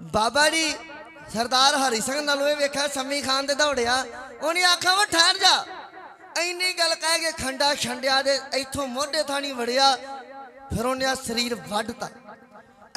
ਬਾਬਾ ਜੀ, ਸਰਦਾਰ ਹਰੀ ਸਿੰਘ ਨਲੂਏ ਵੇਖਿਆ, ਸੰਮੀ ਖਾਨ ਦੇ ਦੌੜਿਆ। ਉਹਨੇ ਆਖਿਆ ਵਾ ਠਹਿਰ ਜਾ। ਇੰਨੀ ਗੱਲ ਕਹਿ ਕੇ ਖੰਡਾ ਛੰਡਿਆ ਦੇ ਇੱਥੋਂ ਮੋਢੇ ਥਾਣੀ ਵੜਿਆ। ਫਿਰ ਉਹਨੇ ਆ ਸਰੀਰ ਵੱਢਤਾ।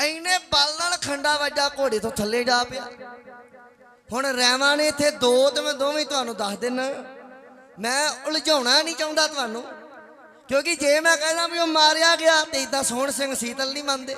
ਇੰਨੇ ਬਲ ਨਾਲ ਖੰਡਾ ਵੱਜਾ, ਘੋੜੇ ਤੋਂ ਥੱਲੇ ਜਾ ਪਿਆ। ਹੁਣ ਰੈਵਾਂ ਨੇ ਇੱਥੇ ਦੋ ਤੇ ਮੈਂ ਦੋਵੇਂ ਤੁਹਾਨੂੰ ਦੱਸ ਦਿੰਨਾ। ਮੈਂ ਉਲਝਾਉਣਾ ਨਹੀਂ ਚਾਹੁੰਦਾ ਤੁਹਾਨੂੰ। ਕਿਉਂਕਿ ਜੇ ਮੈਂ ਕਹਿੰਦਾ ਵੀ ਉਹ ਮਾਰਿਆ ਗਿਆ ਤੇ ਇਦਾਂ ਸੋਹਣ ਸਿੰਘ ਸੀਤਲ ਨਹੀਂ ਮੰਨਦੇ।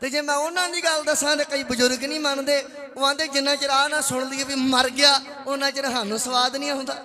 ਤੇ ਜੇ ਮੈਂ ਉਹਨਾਂ ਦੀ ਗੱਲ ਦੱਸਾਂ ਤੇ ਕਈ ਬਜ਼ੁਰਗ ਨਹੀਂ ਮੰਨਦੇ, ਉਹ ਆਂਦੇ ਜਿੰਨਾ ਚਿਰ ਆ ਨਾ ਸੁਣ ਲਈਏ ਵੀ ਮਰ ਗਿਆ, ਉਹਨਾਂ ਚਿਰ ਸਾਨੂੰ ਸਵਾਦ ਨਹੀਂ ਆਉਂਦਾ।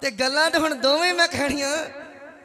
ਤੇ ਗੱਲਾਂ ਤਾਂ ਹੁਣ ਦੋਵੇਂ ਮੈਂ ਕਹਿਣੀਆਂ,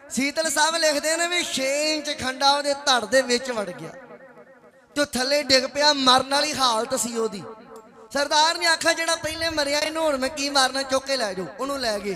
ਸੀਤਲ ਸਾਹਿਬ ਲਿਖਦੇ ਨੇ ਵੀ 6 ਇੰਚ ਖੰਡਾ ਉਹਦੇ ਧੜ ਦੇ ਵਿੱਚ ਵੜ ਗਿਆ। ਤੇ ਉਹ ਥੱਲੇ ਡਿੱਗ ਪਿਆ, ਮਰਨ ਵਾਲੀ ਹਾਲਤ ਸੀ ਉਹਦੀ। ਸਰਦਾਰ ਨੇ ਆਖਿਆ, ਜਿਹੜਾ ਪਹਿਲੇ ਮਰਿਆ, ਇਹਨੂੰ ਹੁਣ ਮੈਂ ਕੀ ਮਾਰਨਾ, ਚੁੱਕ ਕੇ ਲੈ ਜਾਓ, ਉਹਨੂੰ ਲੈ ਗਏ।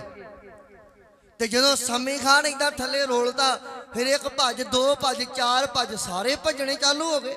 ਤੇ ਜਦੋਂ ਸਮੀ ਖਾਨ ਇਦਾਂ ਥੱਲੇ ਰੋਲਦਾ, ਫਿਰ ਇੱਕ ਭੱਜ, ਦੋ ਭੱਜ, ਚਾਰ ਭੱਜ, ਸਾਰੇ ਭੱਜਣੇ ਚਾਲੂ ਹੋ ਗਏ।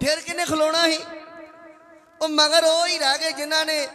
ਫਿਰ ਕਿਨੇ ਖਲੋਣਾ ਸੀ? ਉਹ ਮਗਰ ਉਹ ਹੀ ਰਹਿ ਗਏ ਜਿਨ੍ਹਾਂ ਨੇ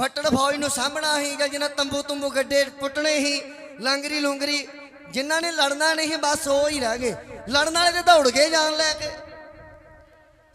ਫੱਟੜ ਫੌਜ ਨੂੰ ਸਾਹਮਣਾ ਸੀ ਜਾਂ ਜਿਨ੍ਹਾਂ ਤੰਬੂ ਤੁੰਬੂ ਗੱਡੇ ਪੁੱਟਣੇ ਸੀ, ਲੰਗਰੀ ਲੁੰਗਰੀ, ਜਿਨ੍ਹਾਂ ਨੇ ਲੜਨਾ ਨਹੀਂ ਬਸ ਉਹ ਹੀ ਰਹਿ ਗਏ। ਲੜਨ ਵਾਲੇ ਤੇ ਦੌੜ ਗਏ ਜਾਨ ਲੈ ਕੇ।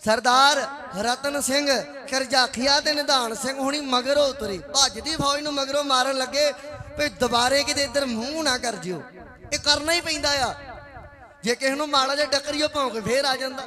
ਸਰਦਾਰ ਰਤਨ ਸਿੰਘ ਕਰਜਾਖੀਆ ਤੇ ਨਿਧਾਨ ਸਿੰਘ ਹੁਣੀ ਮਗਰੋਂ ਉਤਰੇ। ਭੱਜਦੀ ਫੌਜ ਨੂੰ ਮਗਰੋਂ ਮਾਰਨ ਲੱਗੇ। ਵੀ ਦੁਬਾਰੇ ਕਿਤੇ ਇੱਧਰ ਮੂੰਹ ਨਾ ਕਰ ਜਿਓ। ਇਹ ਕਰਨਾ ਹੀ ਪੈਂਦਾ ਆ। ਜੇ ਕਿਸੇ ਨੂੰ ਮਾੜਾ ਜਿਹਾ ਡੱਕਰੀਓ ਭੌਂ ਕੇ ਫੇਰ ਆ ਜਾਂਦਾ।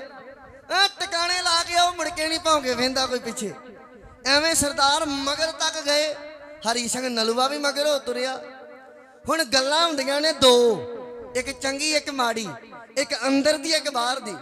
ਆ ਟਿਕਾਣੇ ਲਾ ਕੇ ਉਹ ਮੁੜ ਕੇ ਨਹੀਂ ਭੌਂ ਕੇ ਵੇਂਦਾ ਕੋਈ ਪਿੱਛੇ। ਐਵੇਂ ਸਰਦਾਰ ਮਗਰ ਤੱਕ ਗਏ। ਹਰੀ ਸਿੰਘ ਨਲੂਆ ਵੀ ਮਗਰੋਂ ਤੁਰਿਆ। ਹੁਣ ਗੱਲਾਂ ਹੁੰਦੀਆਂ ਨੇ ਦੋ। ਇੱਕ ਚੰਗੀ, ਇੱਕ ਮਾੜੀ। ਇੱਕ ਅੰਦਰ ਦੀ, ਇੱਕ ਬਾਹਰ ਦੀ।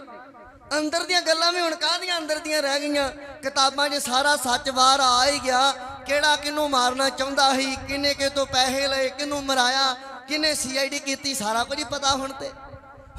ਅੰਦਰ ਦੀਆਂ ਗੱਲਾਂ ਵੀ ਹੁਣ ਕਾਹਦੀਆਂ ਅੰਦਰ ਦੀਆਂ ਰਹਿ ਗਈਆਂ? ਕਿਤਾਬਾਂ 'ਚ ਸਾਰਾ ਸੱਚ ਬਾਹਰ ਆ ਹੀ ਗਿਆ। ਕਿਹੜਾ ਕਿਹਨੂੰ ਮਾਰਨਾ ਚਾਹੁੰਦਾ ਸੀ ਕਿੰਨੇ ਕਿ ਤੋਂ ਪੈਸੇ ਲਏ, ਕਿਹਨੂੰ ਮਰਾਇਆ, ਕਿਹਨੇ ਸੀਆਈਡੀ ਕੀਤੀ, ਸਾਰਾ ਕੁਝ ਪਤਾ ਹੁਣ ਤੇ।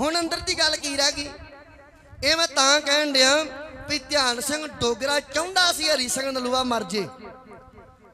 ਹੁਣ ਅੰਦਰ ਦੀ ਗੱਲ ਕੀ ਰਹਿ ਗਈ? ਇਹ ਮੈਂ ਤਾਂ ਕਹਿਣ ਡਿਆ ਵੀ ਧਿਆਨ ਸਿੰਘ ਡੋਗਰਾ ਚਾਹੁੰਦਾ ਸੀ ਹਰੀ ਸਿੰਘ ਨਲੂਆ ਮਰ ਜੇ।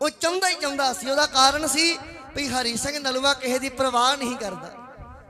ਉਹ ਚਾਹੁੰਦਾ ਹੀ ਚਾਹੁੰਦਾ ਸੀ, ਉਹਦਾ ਕਾਰਨ ਸੀ ਵੀ ਹਰੀ ਸਿੰਘ ਨਲੂਆ ਕਿਸੇ ਦੀ ਪਰਵਾਹ ਨਹੀਂ ਕਰਦਾ।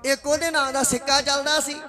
ਇੱਕ ਉਹਦੇ ਨਾਂ ਦਾ ਸਿੱਕਾ ਚੱਲਦਾ ਸੀ।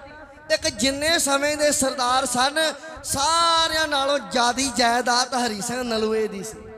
ਇੱਕ ਜਿੰਨੇ ਸਮੇਂ ਦੇ ਸਰਦਾਰ ਸਨ, ਸਾਰਿਆਂ ਨਾਲੋਂ ਜਿਆਦੀ ਜਾਇਦਾਦ ਹਰੀ ਸਿੰਘ ਨਲੂਏ ਦੀ ਸੀ।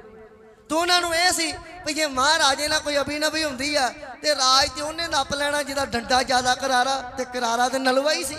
ਤੋ ਉਹਨਾਂ ਨੂੰ ਇਹ ਸੀ ਵੀ ਜੇ ਮਹਾਰਾਜੇ ਨਾਲ ਕੋਈ ਅਭਿਨਵੀ ਹੁੰਦੀ ਆ ਤੇ ਰਾਜ ਤੇ ਉਹਨੇ ਨੱਪ ਲੈਣਾ ਜਿਹਦਾ ਡੰਡਾ ਜ਼ਿਆਦਾ ਕਰਾਰਾ ਤੇ ਕਰਾਰਾ ਤੇ ਨਲੂਆ ਹੀ ਸੀ।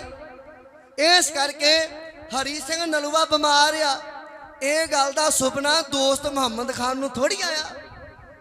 ਇਸ ਕਰਕੇ ਹਰੀ ਸਿੰਘ ਨਲੂਆ ਬਿਮਾਰ ਆ। ਇਹ ਗੱਲ ਦਾ ਸੁਪਨਾ ਦੋਸਤ ਮੁਹੰਮਦ ਖਾਨ ਨੂੰ ਥੋੜੀ ਆਇਆ।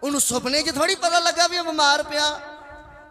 ਉਹਨੂੰ ਸੁਪਨੇ 'ਚ ਥੋੜੀ ਪਤਾ ਲੱਗਾ ਵੀ ਉਹ ਬਿਮਾਰ ਪਿਆ।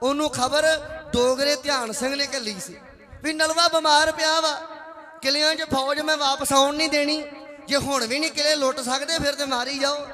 ਉਹਨੂੰ ਖਬਰ ਡੋਗਰੇ ਧਿਆਨ ਸਿੰਘ ਨੇ ਕੱਲੀ ਸੀ ਵੀ ਨਲਵਾ ਬਿਮਾਰ ਪਿਆ ਵਾ। ਕਿਲਿਆਂ 'ਚ ਫੌਜ ਮੈਂ ਵਾਪਸ ਆਉਣ ਨਹੀਂ ਦੇਣੀ। ਜੇ ਹੁਣ ਵੀ ਨਹੀਂ ਕਿਲੇ ਲੁੱਟ ਸਕਦੇ ਫਿਰ ਤੇ ਮਾਰੀ ਜਾਓ।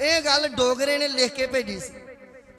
ਇਹ ਗੱਲ ਡੋਗਰੇ ਨੇ ਲਿਖ ਕੇ ਭੇਜੀ ਸੀ।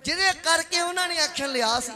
ਜਿਹਦੇ ਕਰਕੇ ਉਹਨਾਂ ਨੇ ਐਕਸ਼ਨ ਲਿਆ ਸੀ।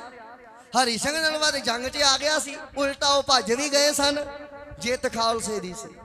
ਹਰੀ ਸਿੰਘ ਨਲਵਾ ਦੇ ਜੰਗ 'ਚ ਆ ਗਿਆ ਸੀ, ਉਲਟਾ ਉਹ ਭੱਜ ਵੀ ਗਏ ਸਨ, ਜਿੱਤ ਖਾਲਸੇ ਦੀ ਸੀ।